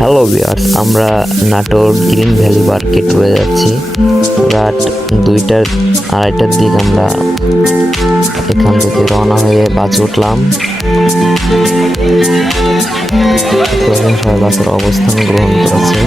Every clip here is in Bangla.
হ্যালো ভিউয়ার্স আমরা নাটোর গ্রিন ভ্যালি পার্কে টুরে যাচ্ছি। রাত দুইটার আড়াইটার দিক আমরা এখান থেকে রওনা হয়ে বাসে উঠলাম। সবাই বাসের অবস্থান গ্রহণ করেছে।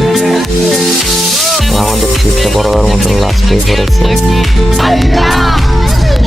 আমাদের সিটটা বরাবর মতো লাস্টে পড়েছে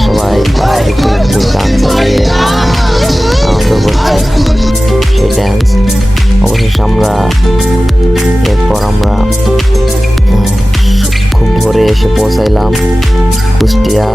সবাই একটু গান চালিয়ে পৌঁছাইলাম কুষ্টিয়া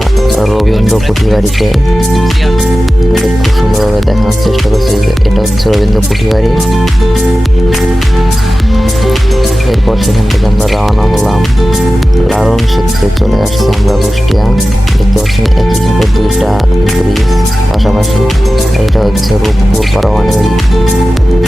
রবীন্দ্র কুঠিবাড়িতে খুব সুন্দরভাবে দেখানোর চেষ্টা করছি যে এটা হচ্ছে রবীন্দ্র কুঠিবাড়ি এরপর সেখান থেকে আমরা রওনা হলাম। লালন সূত্রে চলে আসছি আমরা কুষ্টিয়া। দেখতে পাচ্ছেন একই সাথে দুইটা ব্রিজ পাশাপাশি। এটা হচ্ছে রূপপুর পারমাণবিক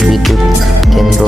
বিদ্যুৎ কেন্দ্র,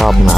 পাবনা।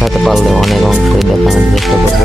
দেখাতে পারলে অনেক অংশই দেখানোর চেষ্টা করব।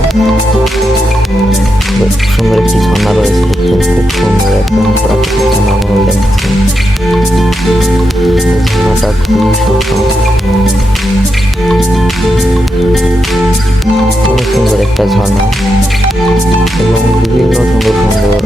সুন্দর একটি ঝর্ণা রয়েছে, খুব সুন্দর একদম প্রাকৃতিক ঝর্ণা মনে দেখছেন ঝর্ণাটা খুবই সুন্দর। সুন্দর একটা ঝর্ণা এবং বিভিন্ন সুন্দর সুন্দর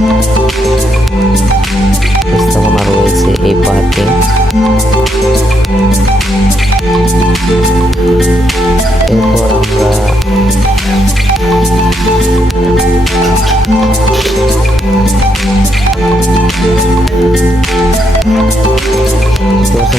স্থাপনা রয়েছে এই পার্কে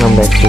তখন আমরা একটি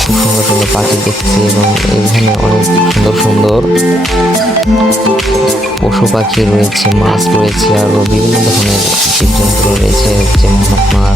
খুব সুন্দর সুন্দর পাখি দেখছি এবং এখানে অনেক সুন্দর সুন্দর পশু পাখি রয়েছে, মাছ রয়েছে আরও বিভিন্ন ধরনের জীবজন্তু রয়েছে, যেমন আপনার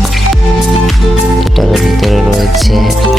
এটার ভিতরে রয়েছে,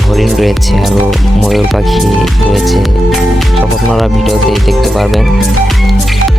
হরিণ রয়েছে আরও ময়ূর পাখি রয়েছে। সব আপনারা ভিডিওতেই দেখতে পারবেন।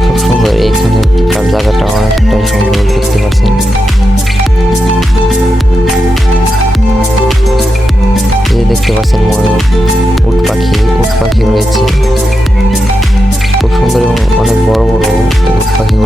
খুব সুন্দর এইখানকার জায়গাটা অনেকটাই সুন্দর।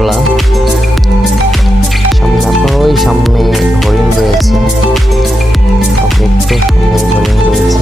পাখিগুলা সামনে আপনার ওই সামনে হরিণ রয়েছে। হরিণ রয়েছে।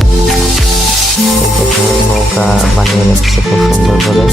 নৌকা বানিয়ে রাখছে খুব সুন্দর করে।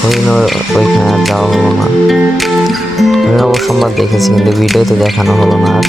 হরিণ ওইখানে আর যাওয়া হলো না। হরিণ অবশ্য দেখেছি, কিন্তু ভিডিওতে দেখানো হলো না আর।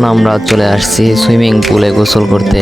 এখন আমরা চলে আসছি সুইমিং পুলে গোসল করতে।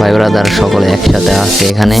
ভাই ব্রাদার সকলে একসাথে আছে এখানে।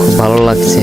খুব ভালো লাগছে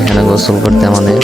এখানে গোসল করতে আমাদের।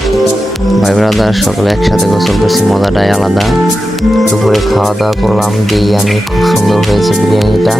ভাই ব্রাদার সকলে একসাথে গোসল করছি, মজাটাই আলাদা। দুপুরে খাওয়া দাওয়া করলাম, বিরিয়ানি খুব সুন্দর হয়েছে বিরিয়ানিটা।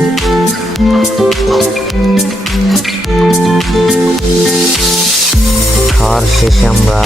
খাওয়ার শেষে আমরা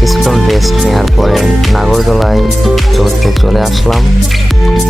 কিছুক্ষণ রেস্ট নেওয়ার পরে নাগরদোলায় চলতে চলে আসলাম।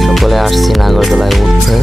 সকলে আসছি নাগরদোলায় উঠতে।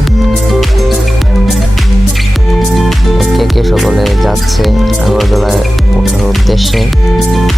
একে একে সকলে যাচ্ছে নাগরদোলায় ওঠার উদ্দেশ্যে।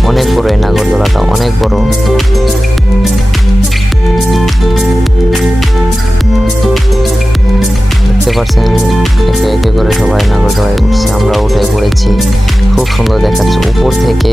অনেক বড় এই নাগরদোলাটা, অনেক বড়। পাচ্ছেন একে একে করে সবাই নাগরদোলায় উঠছে আমরা উঠে পড়েছি। খুব সুন্দর দেখাচ্ছে। উপর থেকে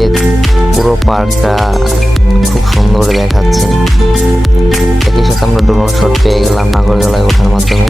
পুরো পার্কটা খুব সুন্দর দেখাচ্ছে। একই সাথে আমরা ড্রোন শট পেয়ে গেলাম নাগরদোলায় ওঠার মাধ্যমে।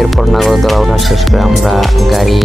এরপর নাগরদোলা ওঠা শেষ করে আমরা গাড়ি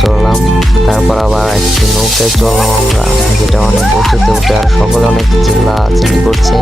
চললাম। তারপর আবার একটি নৌকায় চললাম আমরা, যেটা অনেক উঁচুতে উঠে আর সকলে অনেক চিল্লা চিল্লি করছে।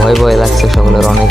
ভয় ভয় লাগছে সকলের অনেক।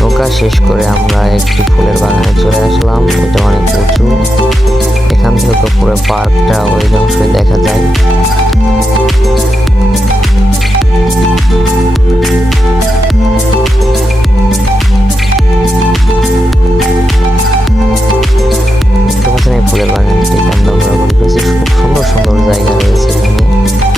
নৌকা শেষ করে আমরা একটি ফুলের বাগানে চলে আসলাম। এটা অনেক উঁচু। এখান থেকে পুরো পার্কটা ওই দেখা যায়।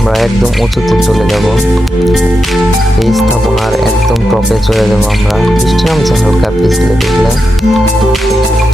আমরা একদম উঁচুতে চলে যাব। এই স্থাপনার একদম টপে চলে যাব আমরা। বৃষ্টি নামছে হালকা পিছলে দেখলে।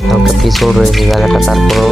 হালকা পিছল রয়েছে জায়গাটা, তারপরেও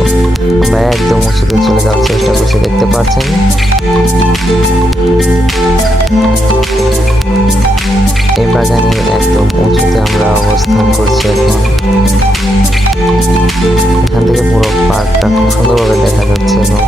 আমরা একদম উঁচুতে চলে যাওয়ার চেষ্টা করছি, দেখতে পাচ্ছেন? এই বাগানের একদম উঁচুতে আমরা অবস্থান করছি এখন। এখান থেকে পুরো পার্কটা খুব সুন্দরভাবে দেখা যাচ্ছে এবং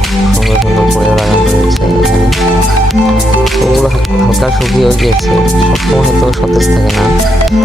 ওগুলো হালকা শুকিয়ে গিয়েছে। সবসময় তো সতেজ থাকে না।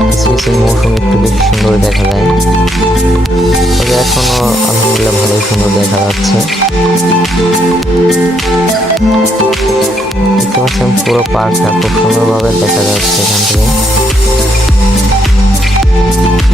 কিছু কিছু মৌসুম একটু বেশি সুন্দর দেখা যায়। তবে এখনও আলহামদুলিল্লাহ ভালোই সুন্দর দেখা যাচ্ছে। পুরো পার্কটা খুব সুন্দরভাবে দেখা যাচ্ছে এখান থেকে।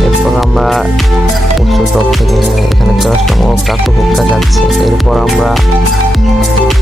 এরপর আমরা উঁচু কাকু হুক্কা যাচ্ছে। এরপর আমরা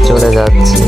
চলে যাচ্ছি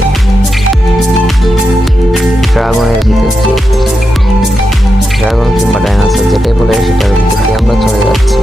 ড্রাগনের ভিতরে ড্রাগন কিংবা ডাইনোসর যেটাই বলে সেটার ভিতর আমরা চলে যাচ্ছি।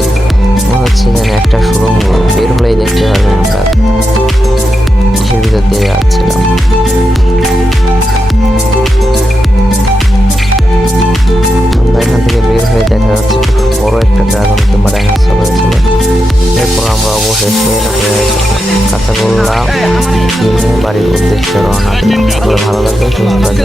মনে হচ্ছে যেন একটা সুরঙ্গ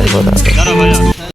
del.